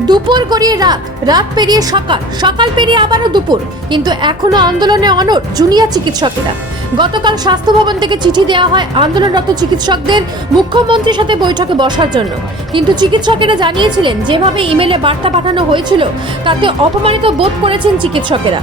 দুপুর গড়িয়ে রাত রাত পেরিয়ে সকাল সকাল পেরিয়ে আবারও দুপুর। কিন্তু এখনও আন্দোলনে অনড় জুনিয়র চিকিৎসকেরা। গতকাল স্বাস্থ্য ভবন থেকে চিঠি দেওয়া হয় আন্দোলনরত চিকিৎসকদের মুখ্যমন্ত্রীর সাথে বৈঠকে বসার জন্য। কিন্তু চিকিৎসকেরা জানিয়েছিলেন, যেভাবে ইমেলে বার্তা পাঠানো হয়েছিল, তাতে অপমানিত বোধ করেছেন চিকিৎসকেরা।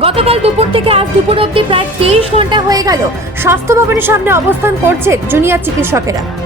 গতকাল দুপুর থেকে আজ দুপুর অবধি প্রায় তেইশ ঘণ্টা হয়ে গেল স্বাস্থ্য ভবনের সামনে অবস্থান করছেন জুনিয়র চিকিৎসকেরা।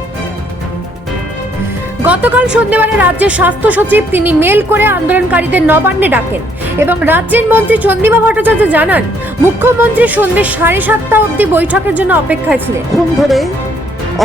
গতকাল সন্ধ্যেবেলা রাজ্যের স্বাস্থ্য সচিব তিনি মেল করে আন্দোলনকারীদের নবান্নে ডাকেন এবং রাজ্যের মন্ত্রী চন্দিমা ভট্টাচার্য জানান, মুখ্যমন্ত্রী সন্ধ্যে সাড়ে সাতটা অবধি বৈঠকের জন্য অপেক্ষায় ছিলেন। ধরে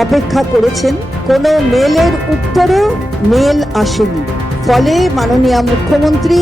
অপেক্ষা করেছেন, কোনো মেলের উত্তরও মেল আসেনি। ফলে মাননীয় মুখ্যমন্ত্রী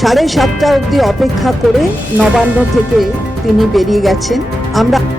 সাড়ে সাতটা অবধি অপেক্ষা করে নবান্ন থেকে তিনি বেরিয়ে গেছেন।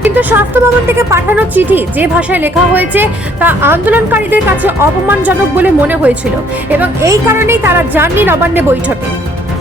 কিন্তু স্বাস্থ্য ভবন থেকে পাঠানো চিঠি যে ভাষায় লেখা হয়েছে তা আন্দোলনকারীদের কাছে অপমানজনক বলে মনে হয়েছিল এবং এই কারণেই তারা যাননি নবান্নে বৈঠকে।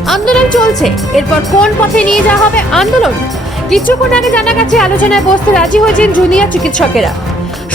আন্দোলন চলছে। এরপর কোন পথে নিয়ে যাওয়া হবে আন্দোলন? কিছুক্ষণ আগে জানা গেছে, আলোচনায় বসতে রাজি হয়েছেন জুনিয়র চিকিৎসকেরা।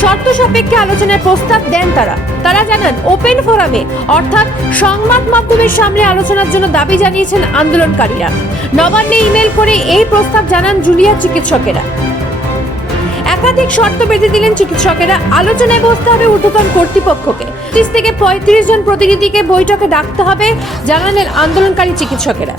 শর্ত সাপেক্ষে আলোচনার প্রস্তাব দেন তারা। তারা জানান, ওপেন ফোরামে, অর্থাৎ সংবাদ মাধ্যমের সামনে আলোচনার জন্য দাবি জানিয়েছেন আন্দোলনকারীরা। নবান্নে ইমেল করে এই প্রস্তাব জানান জুনিয়র চিকিৎসকেরা। একাধিক শর্ত বেঁধে দিলেন চিকিৎসকেরা। আলোচনায় বসতে হবে ঊর্ধ্বতন কর্তৃপক্ষকে। তিরিশ থেকে পঁয়ত্রিশ জন প্রতিনিধিকে বৈঠকে ডাকতে হবে, জানালেন আন্দোলনকারী চিকিৎসকেরা।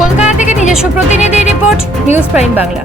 কলকাতা থেকে নিজস্ব প্রতিনিধি রিপোর্ট, নিউজ প্রাইম বাংলা।